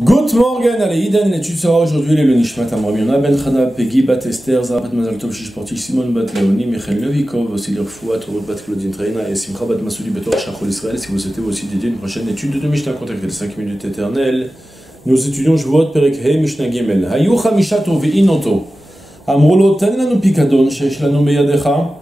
Good morning, allez, Iden, l'étude sera aujourd'hui le Nishmat Amrabiona, Ben Chana, Peggy, Bat Esther, Zarabat Mazal Tov, Shishporti, Simon Bat Leoni, Michael Levikov, aussi l'Irfoua, Torot Bat Claudine Treina et Simcha Bat Masoudi Betor, Shachol Israël. Si vous souhaitez aussi dédier une prochaine étude de Mishnah, contactez les 5 minutes éternelles. Nous étudions Jvuot Perek He Mishnah Gimel. Hayu lanu Pikadon, Shesh lanu Beyadecha.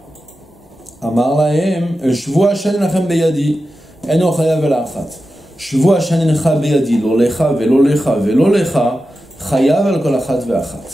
Amar lahem, Shvua Shen lachem Beyadi, Eno Chayav El Achat. שבוע שננך בידי, לא לך ולא לך ולא לך, חייב על כל אחת ואחת.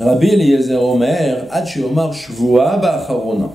רבי אליעזר אומר, עד שיאמר שבועה באחרונה.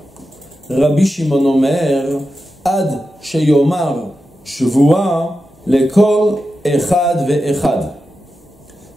רבי שמעון אומר, עד שיאמר שבועה לכל אחד ואחד.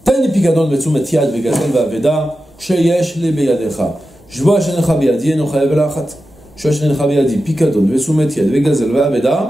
תן לי פיקדון בתשומת יד וגזל ואבדה שיש לי בידיך. שבוע שננך בידי אינו חייב על אחת. שבוע שננך בידי פיקדון בתשומת יד וגזל ואבדה,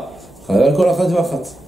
חייב על כל אחת ואחת.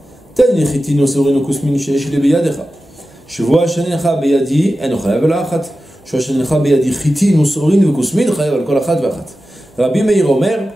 Rabbi Meir Omer,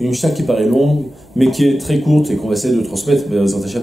Une Mishnah qui paraît longue, mais qui est très courte et qu'on va essayer de transmettre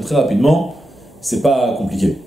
très rapidement. C'est pas compliqué.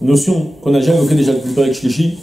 Notion qu'on a déjà évoquée déjà depuis le Shlishi,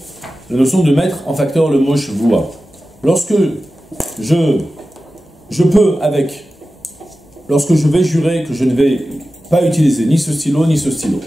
la notion de mettre en facteur le moche voua. Lorsque je, je peux, avec lorsque je vais jurer que je ne vais pas utiliser ni ce stylo ni ce stylo.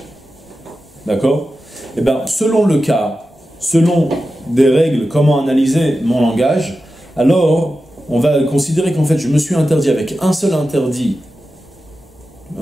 D'accord? Eh bien, selon le cas, selon des règles, comment analyser mon langage, alors on va considérer qu'en fait je me suis interdit avec un seul interdit,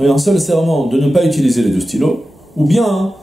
un seul serment de ne pas utiliser les deux stylos, ou bien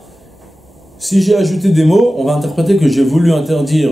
si j'ai ajouté des mots, on va interpréter que j'ai voulu interdire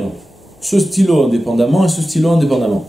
ce stylo indépendamment et ce stylo indépendamment.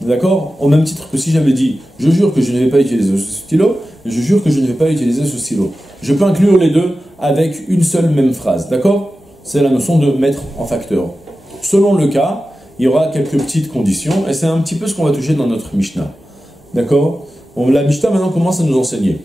D'accord? Au même titre que si j'avais dit je jure que je ne vais pas utiliser ce stylo, je jure que je ne vais pas utiliser ce stylo. Je peux inclure les deux avec une seule même phrase. D'accord? C'est la notion de mettre en facteur. Selon le cas, il y aura quelques petites conditions et c'est un petit peu ce qu'on va toucher dans notre Mishnah. D'accord? La Mishnah maintenant commence à nous enseigner.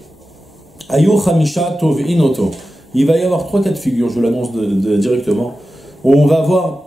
Ayu Hamisha Tov Inoto. Il va y avoir trois cas de figure, je l'annonce directement, on va avoir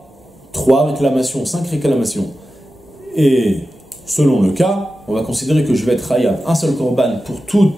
trois réclamations, cinq réclamations. Et selon le cas, on va considérer que je vais être Hayav, un seul korban pour toutes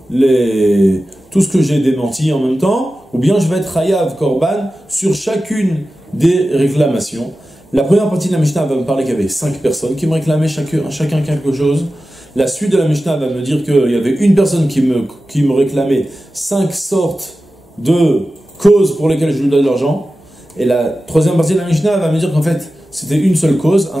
les, tout ce que j'ai démenti en même temps, ou bien je vais être Hayav korban sur chacune des réclamations. La première partie de la Mishnah va me parler qu'il y avait cinq personnes qui me réclamaient chacun, chacun quelque chose. La suite de la Mishnah va me dire qu'il y avait une personne qui me, qui me réclamait cinq sortes de causes pour lesquelles je lui donne l'argent. Et la troisième partie de la Mishnah va me dire qu'en fait, c'était une seule cause, un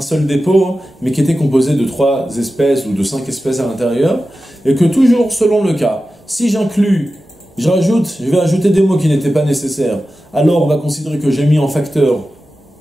seul dépôt, mais qui était composé de trois espèces ou de cinq espèces à l'intérieur, et que toujours selon le cas, si j'inclus, je rajoute, je vais ajouter des mots qui n'étaient pas nécessaires, alors on va considérer que j'ai mis en facteur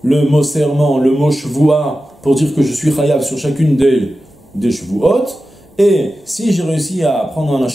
le mot serment, le mot chevoua, pour dire que je suis chayav sur chacune des, des hautes, et si j'ai réussi à prendre un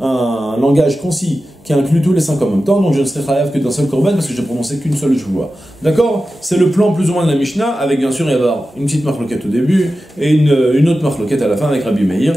un langage concis qui inclut tous les cinq en même temps, donc je ne serai chayav que d'un seul korban parce que je n'ai prononcé qu'une seule chevoua. D'accord? C'est le plan plus ou moins de la Mishnah, avec bien sûr il y avoir une petite marloquette au début et une, une autre marloquette à la fin avec Rabbi Meir.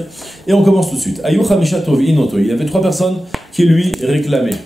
Et on commence tout de suite. Ayou. Il y avait trois personnes qui lui réclamaient.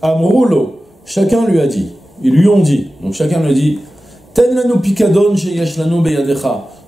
Amrulo, chacun lui a dit, ils lui ont dit, donc chacun lui a dit,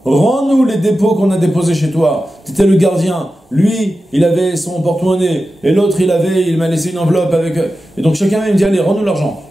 Rends-nous les dépôts qu'on a déposés chez toi. Tu étais le gardien. Lui, il avait son porte-monnaie. Et l'autre, il avait, il m'a laissé une enveloppe avec. Et donc chacun me dit Allez, rends-nous l'argent.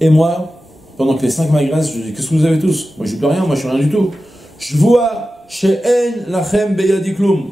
Et moi, pendant que les cinq m'agressent, je dis Qu'est-ce que vous avez tous? Moi, je ne peux rien, moi, je suis rien du tout. Je vois chez En Lachem Beyadiklum.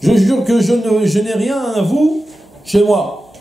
Je jure que je, je n'ai rien à vous chez moi.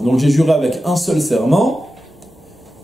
Donc j'ai juré avec un seul serment.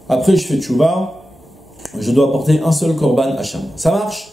Après, je fais tchouva je dois apporter un seul korban Hacham. Ça marche?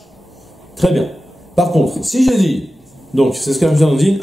Très bien. Par contre, si j'ai dit, donc c'est ce que nous dit,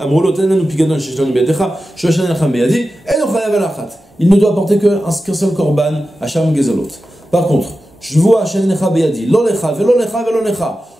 il ne doit apporter qu'un seul korban Hacham Gezalot. Par contre, je vois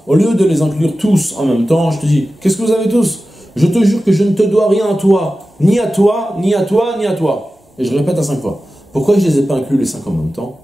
au lieu de les inclure tous en même temps, je te dis, qu'est-ce que vous avez tous? Je te jure que je ne te dois rien à toi, ni à toi, ni à toi, ni à toi. Et je répète à cinq fois. Pourquoi je ne les ai pas inclus les cinq en même temps?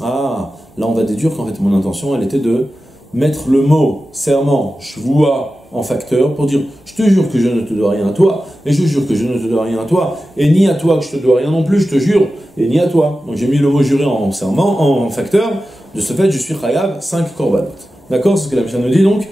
Ah, là on va déduire qu'en fait mon intention elle était de mettre le mot serment, vois en facteur pour dire je te jure que je ne te dois rien à toi, et je jure que je ne te dois rien à toi, et ni à toi que je te dois rien non plus, je te jure, et ni à toi. Donc j'ai mis le mot juré en serment, en facteur, de ce fait je suis chayav 5 korbanot. D'accord C'est ce que la Mishnah nous dit donc.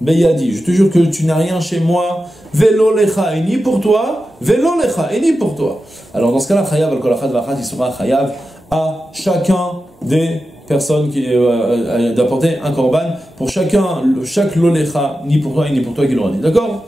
Beyadi, je te jure que tu n'as rien chez moi, Velo lecha, et ni pour toi, Velo lecha, et ni pour toi. Alors dans ce cas-là, Chayav al kolachat vachat, il sera Chayav à chacun des personnes qui euh, euh, d'apporter un korban pour chacun, chaque lolecha, ni pour toi ni pour toi qui l'aura dit. D'accord?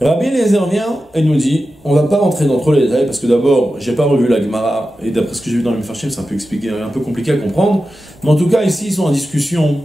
Rabbi Eliezer vient et nous dit, on va pas rentrer dans trop les détails parce que d'abord, j'ai pas revu la Gemara et d'après ce que j'ai vu dans le Mefarshim, c'est un peu expliqué, un peu compliqué à comprendre. Mais en tout cas, ici, ils sont en discussion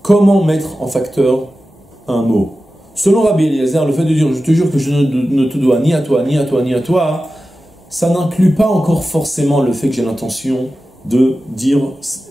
comment mettre en facteur un mot. Selon Rabbi Eliezer, le fait de dire, je te jure que je ne te dois ni à toi, ni à toi, ni à toi, ça n'inclut pas encore forcément le fait que j'ai l'intention de dire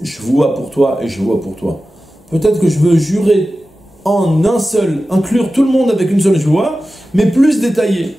je vois pour toi et je vois pour toi. Peut-être que je veux jurer en un seul, inclure tout le monde avec une seule joie, mais plus détaillé.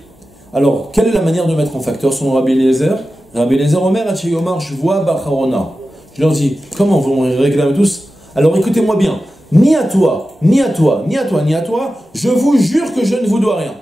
Alors, quelle est la manière de mettre en facteur son Rabbi Eliezer? Rabbi Eliezer Omer, Omar, je vois Bacharona. Je leur dis, comment vous me réclamez tous? Alors écoutez-moi bien, ni à toi, ni à toi, ni à toi, ni à toi, je vous jure que je ne vous dois rien.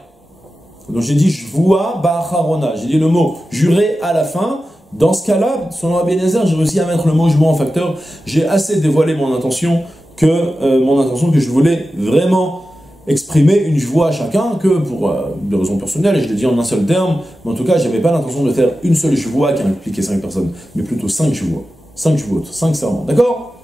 Donc j'ai dit, je vois Bacharona. J'ai dit le mot jurer à la fin, dans ce cas-là, selon Eliezer, j'ai réussi à mettre le mot vois en facteur. J'ai assez dévoilé mon intention que euh, mon intention que je voulais vraiment exprimer une joie à chacun que pour euh, des raisons personnelles, et je l'ai dit en un seul terme, mais en tout cas, j'avais pas l'intention de faire une seule joie qui impliquait cinq personnes, mais plutôt cinq joies, cinq joies, cinq serments. D'accord?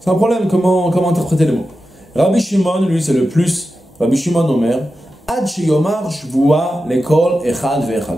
C'est un problème, comment, comment interpréter les mots? Rabbi Shimon, lui, c'est le plus, Rabbi Shimon Omer,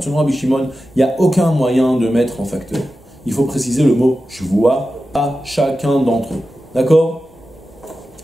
Selon Rabbi Shimon, il n'y a aucun moyen de mettre en facteur. Il faut préciser le mot Shvua à chacun d'entre eux. D'accord?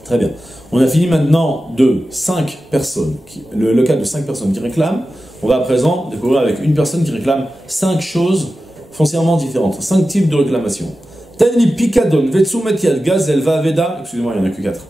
Très bien. On a fini maintenant de 5 personnes, le, cas de 5 personnes qui réclament. On va à présent découvrir avec une personne qui réclame 5 choses foncièrement différentes, 5 types de réclamations. Tani Pikadon, Vetsu Metiad, Gazel, Veda, excusez-moi, il n'y en a que 4.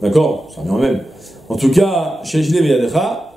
D'accord? Ça revient même. En tout cas, chez Veyadecha,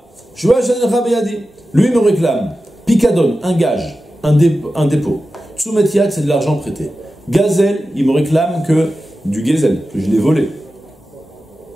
lui me réclame Picadon, un gage, un dépôt. Un dépôt. Tsumetiat, c'est de l'argent prêté. Gazel, il me réclame que du gazel, que je l'ai volé.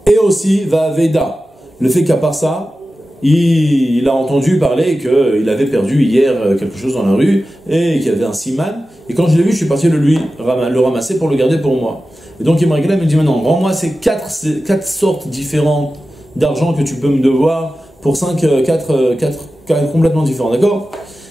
Et aussi, va Veda, le fait qu'à part ça, il, a entendu parler qu'il avait perdu hier euh, quelque chose dans la rue et qu'il y avait un siman. Et quand je l'ai vu, je suis parti le lui le ramasser pour le garder pour moi. Et donc il me réclame, il me dit maintenant, rends-moi ces quatre, ces quatre sortes différentes d'argent que tu peux me devoir pour 5, 4, 4 cas complètement différents, d'accord?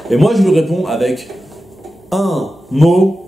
Et moi, je lui réponds avec un mot,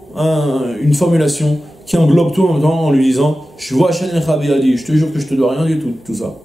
une formulation qui englobe tout en même temps en lui disant Je vois je te jure que je te dois rien du tout, tout ça.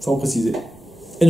Sans préciser. Et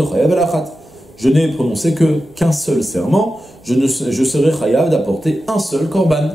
je n'ai prononcé que qu'un seul serment, je, ne, je serai chayav d'apporter un seul korban.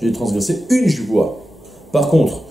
J'ai transgressé une joie. Par contre,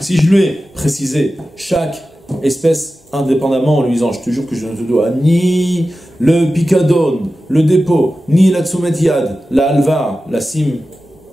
si je lui ai précisé chaque espèce indépendamment en lui disant, je te jure que je ne te dois ni le picadon, le dépôt, ni la tsumetiad, la alva, la sim,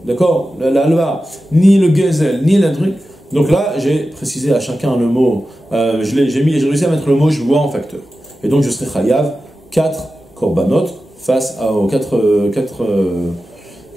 d'accord, la, alva, ni le gezel, ni la truc. Donc là, j'ai précisé à chacun le mot, euh, j'ai réussi à mettre le mot je vois en facteur. Et donc je serai chayav 4 korbanot face aux 4, 4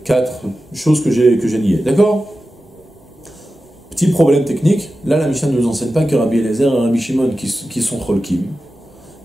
quatre choses que j'ai niées. D'accord? Petit problème technique, là la Mishnah ne nous enseigne pas que Rabbi Eliezer et Rabbi Shimon qui, qui sont Cholkim.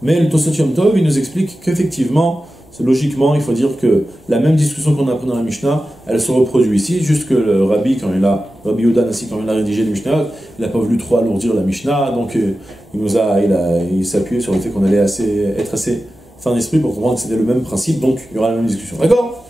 Mais le Tosot Yom Tov, il nous explique qu'effectivement, logiquement, il faut dire que la même discussion qu'on a appris dans la Mishnah, elle se reproduit ici, juste que le Rabbi, quand il a, Rabbi Odan aussi, quand il a rédigé la Mishnah, il n'a pas voulu trop alourdir la Mishnah, donc euh, il nous a, il a, il s'appuyait sur le fait qu'on allait assez, être assez fin d'esprit pour comprendre que c'était le même principe, donc il y aura la même discussion. D'accord?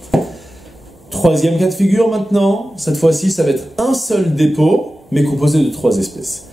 Troisième cas de figure maintenant, cette fois-ci ça va être un seul dépôt, mais composé de trois espèces.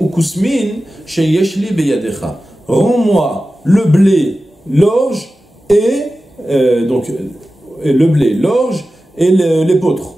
ou kusmin beyadecha. Rends-moi le blé, l'orge et euh, donc le blé, l'orge et l'épeautre.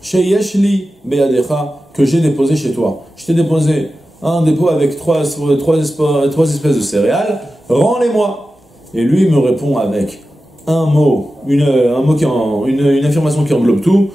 Sheyeshli beyadecha que j'ai déposé chez toi. Je t'ai déposé un dépôt avec trois espèces de céréales. Rends-les-moi. Et lui me répond avec un mot, une, un mot qui en, une, affirmation qui englobe tout.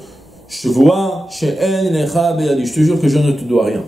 Je vois, je te jure que je ne te dois rien.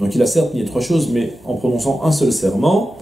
Donc il a certes nié trois choses, mais en prononçant un seul serment,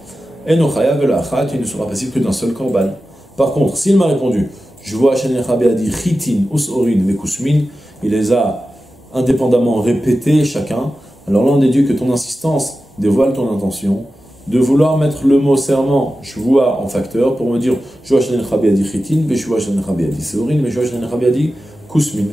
il ne sera passible que d'un seul korban. Par contre, s'il m'a répondu, je vois chitin, usorin, vekusmin, il les a indépendamment répétés chacun, alors là on déduit que ton insistance dévoile ton intention, de vouloir mettre le mot serment, je vois en facteur, pour me dire, je vois Shanen Chabi Adi Chitin, mais je vois Shanen Chabi Adi Seorin, mais je vois Shanen Chabi Adi Kusmin.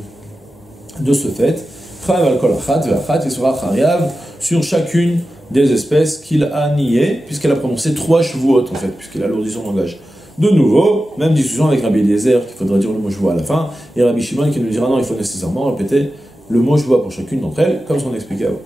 De ce fait, il sera chayav sur chacune des espèces qu'il a niées, puisqu'elle a prononcé trois chevaux en fait, puisqu'il a alourdi son langage. De nouveau, même discussion avec Rabbi Eliezer, qu'il faudra dire le mot cheveau à la fin, et Rabbi Shimon qui nous dira non, il faut nécessairement répéter le mot cheveau pour chacune d'entre elles, comme on expliquait avant.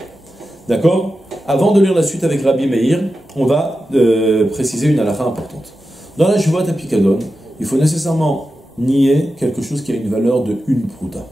D'accord? Avant de lire la suite avec Rabbi Meir, on va euh, préciser une halakha importante. Dans la chevoie à Picadon, il faut nécessairement nier quelque chose qui a une valeur de une prouta.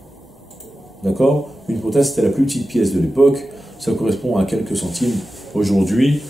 D'accord? Une prouta, c'était la plus petite pièce de l'époque, ça correspond à quelques centimes aujourd'hui.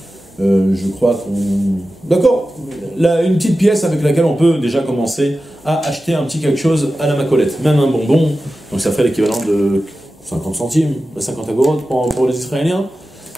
Euh, je crois qu'on... D'accord? Une petite pièce avec laquelle on peut déjà commencer à acheter un petit quelque chose à la macolette, même un bonbon, donc ça ferait l'équivalent de 50 centimes, 50 agorotes pour, les Israéliens.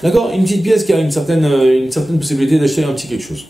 D'accord Une petite pièce qui a une certaine, euh, une certaine possibilité d'acheter un petit quelque chose.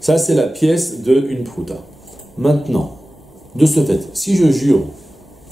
Ça, c'est la pièce de une prouta. Maintenant, de ce fait, si je jure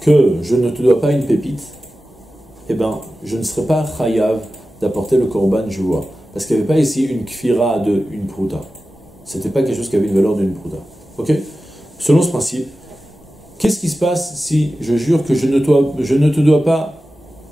que je ne te dois pas une pépite, eh ben, je ne serai pas chayav d'apporter le korban vois. Parce qu'il n'y avait pas ici une kfira de une prouta. C'était pas quelque chose qui avait une valeur d'une prouta. Ok? Selon ce principe, qu'est-ce qui se passe si je jure que je ne, te dois pas,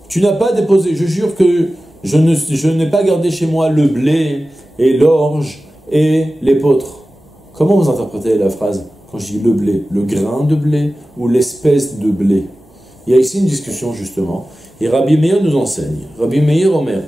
tu n'as pas déposé, je jure que je, n'ai pas gardé chez moi le blé et l'orge et l'épeautre. Comment vous interprétez la phrase quand je dis le blé Le grain de blé ou l'espèce de blé? Il y a ici une discussion justement. Et Rabbi Meir nous enseigne. Rabbi Meir Omer,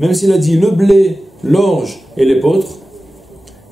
même s'il a dit le blé, l'orge et l'épeautre,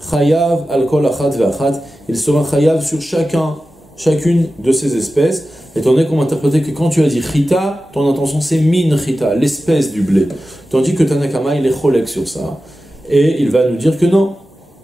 chayav al kol achat il sera chayav sur chacun, chacune de ces espèces, étant donné qu'on va interpréter que quand tu as dit chita, ton intention c'est min chita, l'espèce du blé. Tandis que Tanakama, il est cholek sur ça. Et il va nous dire que non.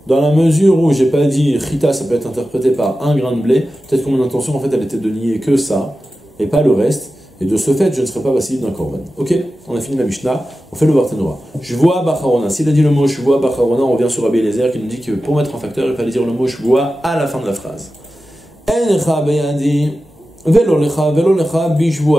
Dans la mesure où j'ai pas dit chita, ça peut être interprété par un grain de blé, peut-être que mon intention en fait elle était de nier que ça, et pas le reste. Et de ce fait, je ne serai pas vacillé d'un korban. Ok On a fini la Mishnah, on fait le Barthénois. Je vois Bacharona. S'il a dit le mot vois Bacharona, on revient sur Rabbi Eliezer qui nous dit que pour mettre en facteur, il fallait dire le mot vois à la fin de la phrase.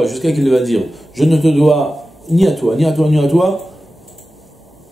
Jusqu'à qu'il va dire Je ne te dois ni à toi, ni à toi, ni à toi.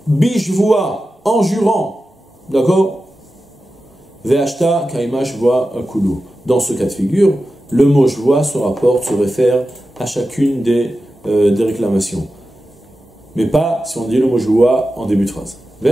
Bishvoa, en jurant. D'accord? Ve'ashta kaimash voa kulu. Dans ce cas de figure, le mot je vois se rapporte, se réfère à chacune des, euh, des réclamations. Mais pas si on dit le mot je vois en début de phrase. Ni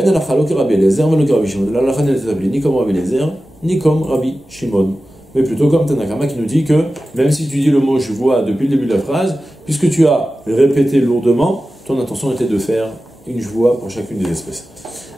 comme Rabbi ni comme Rabbi Shimon mais plutôt comme Tanakama qui nous dit que même si tu dis le mot je vois depuis le début de la phrase, puisque tu as répété lourdement, ton intention était de faire une je vois pour chacune des espèces.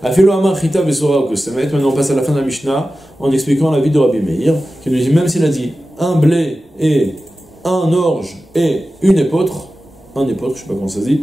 Maintenant on passe à la fin de la Mishnah en expliquant la vie de Rabbi Meir, qui nous dit même s'il a dit un blé et un orge et une épeautre, un épeautre, je ne sais pas comment ça se dit,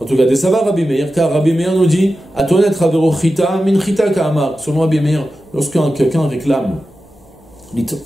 en tout cas, des savants Rabbi Meir, car Rabbi Meir nous dit Atonet chita min chita ka'amar. Selon Rabbi Meir, lorsque quelqu'un réclame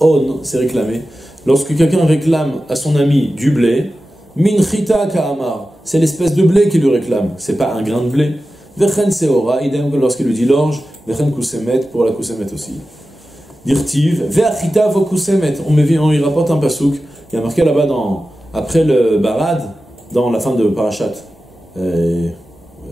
on, c'est réclamé. Lorsque quelqu'un réclame à son ami du blé, minchita ka'amar, c'est l'espèce de blé qu'il lui réclame, c'est pas un grain de blé. Vechen seora, idem lorsqu'il lui dit l'orge, vechen kusemet pour la kusemet aussi. Dirtiv, ve'achita vo kusemet, on, me, rapporte un pasouk, il y a marqué là-bas dans, après le barad, dans la fin de parachat, euh,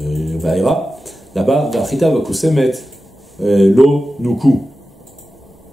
euh, là-bas, ve'achita vo kusemet, euh, lo nuku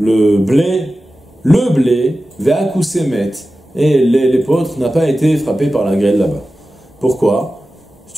le blé, le blé, Ve'akusemet, et l'épeautre n'a pas été frappé par la grêle là-bas. Pourquoi?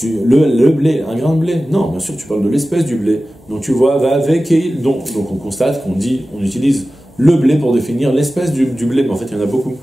Le, blé, un grain de blé? Non, bien sûr, tu parles de l'espèce du blé. Donc tu vois, va avec donc, donc on constate qu'on dit, on utilise le blé pour définir l'espèce du, blé, mais en fait il y en a beaucoup.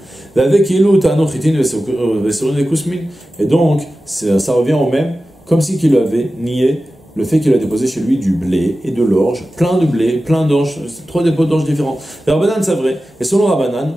Et donc, ça revient au même, comme si qu'il avait nié le fait qu'il a déposé chez lui du blé et de l'orge, plein de blé, plein d'orge, trois dépôts d'orge différents. Et Rabbanan, c'est vrai. Et selon Rabbanan,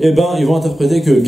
eh ben, ils vont interpréter que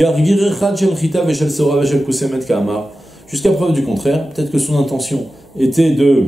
jusqu'à preuve du contraire, peut-être que son intention était de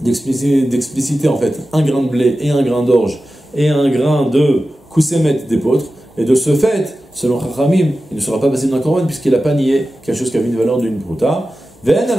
d'expliciter en fait un grain de blé et un grain d'orge et un grain de kusemet d'épeautre, et de ce fait, selon Chachamim, il ne sera pas passé d'un korban puisqu'il n'a pas nié quelque chose qui avait une valeur d'une prouta. La n'est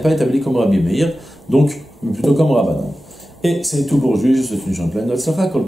pas établie comme Rabbi Meir, donc plutôt comme Rabbanan. Et c'est tout pour je souhaite une journée pleine de Kol